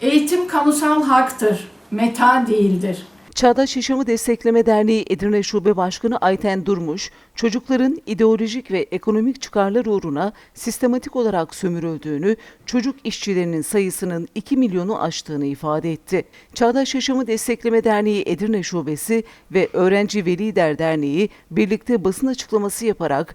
Eğitim kamusal haktır, meta değildir. Çağdaş Yaşamı Destekleme Derneği Edirne Şube Başkanı Ayten Durmuş, çocukların ideolojik ve ekonomik çıkarlar uğruna sistematik olarak sömürüldüğünü, çocuk işçilerinin sayısının 2 milyonu aştığını ifade etti. Çağdaş Yaşamı Destekleme Derneği Edirne Şubesi ve Öğrenci Veli Der Derneği birlikte basın açıklaması yaparak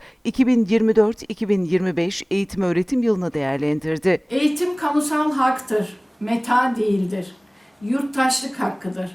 2024-2025 eğitim öğretim yılını değerlendirdi. Eğitim kamusal haktır, meta değildir. Yurttaşlık hakkıdır.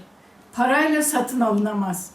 Parayla satın alınamaz.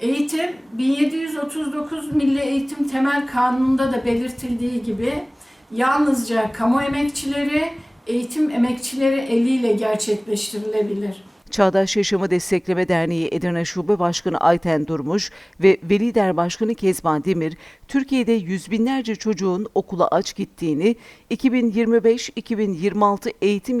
Eğitim 1739 Milli Eğitim Temel Kanunu'nda da belirtildiği gibi yalnızca kamu emekçileri, eğitim emekçileri eliyle gerçekleştirilebilir. Çağdaş Yaşamı Destekleme Derneği Edirne Şube Başkanı Ayten Durmuş ve Veli Der Başkanı Kezban Demir, Türkiye'de yüz binlerce çocuğun okula aç gittiğini, 2025-2026 eğitim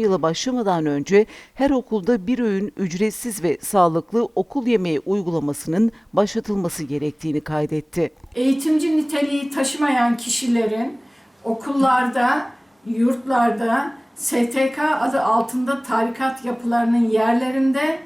yılı başlamadan önce her okulda bir öğün ücretsiz ve sağlıklı okul yemeği uygulamasının başlatılması gerektiğini kaydetti. Eğitimci niteliği taşımayan kişilerin okullarda, yurtlarda, STK adı altında tarikat yapılarının yerlerinde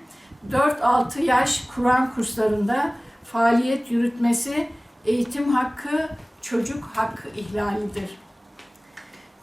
4-6 yaş Kur'an kurslarında faaliyet yürütmesi eğitim hakkı, çocuk hakkı ihlalidir.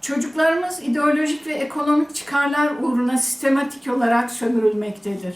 Çocuklarımız ideolojik ve ekonomik çıkarlar uğruna sistematik olarak sömürülmektedir.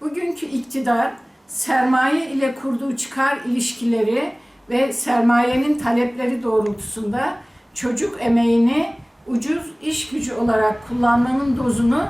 Bugünkü iktidar sermaye ile kurduğu çıkar ilişkileri ve sermayenin talepleri doğrultusunda çocuk emeğini ucuz iş gücü olarak kullanmanın dozunu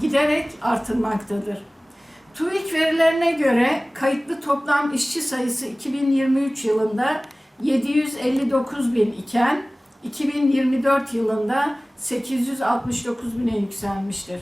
giderek artırmaktadır. TÜİK verilerine göre kayıtlı toplam işçi sayısı 2023 yılında 759 bin iken 2024 yılında 869 bine yükselmiştir.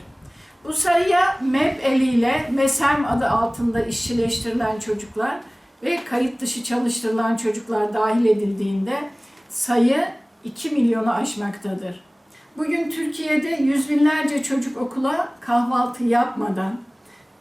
Bu sayıya MEP eliyle MESEM adı altında işçileştirilen çocuklar ve kayıt dışı çalıştırılan çocuklar dahil edildiğinde sayı 2 milyonu aşmaktadır. Bugün Türkiye'de yüz binlerce çocuk okula kahvaltı yapmadan,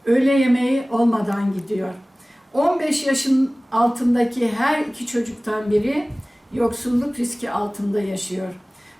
öğle yemeği olmadan gidiyor. 15 yaşın altındaki her iki çocuktan biri yoksulluk riski altında yaşıyor.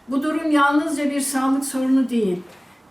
Bu durum yalnızca bir sağlık sorunu değil.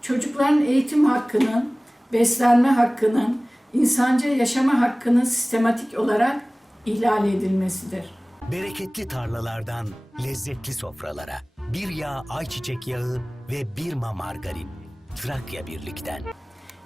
Çocukların eğitim hakkının, beslenme hakkının, insanca yaşama hakkının sistematik olarak ihlal edilmesidir. Bereketli tarlalardan lezzetli sofralara. Bir yağ ayçiçek yağı ve bir ma margarin. Trakya Birlik'ten.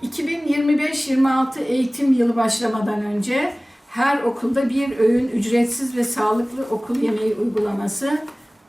2025-26 eğitim yılı başlamadan önce her okulda bir öğün ücretsiz ve sağlıklı okul yemeği uygulaması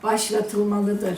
başlatılmalıdır.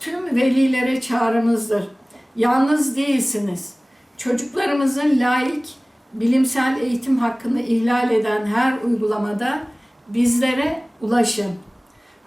Tüm velilere çağrımızdır. Yalnız değilsiniz. Çocuklarımızın laik, bilimsel eğitim hakkını ihlal eden her uygulamada bizlere ulaşın.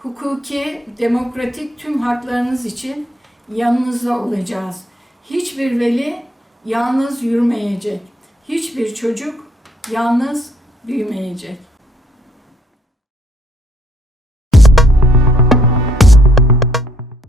Hukuki, demokratik tüm haklarınız için yanınızda olacağız. Hiçbir veli yalnız yürümeyecek. Hiçbir çocuk yalnız büyümeyecek.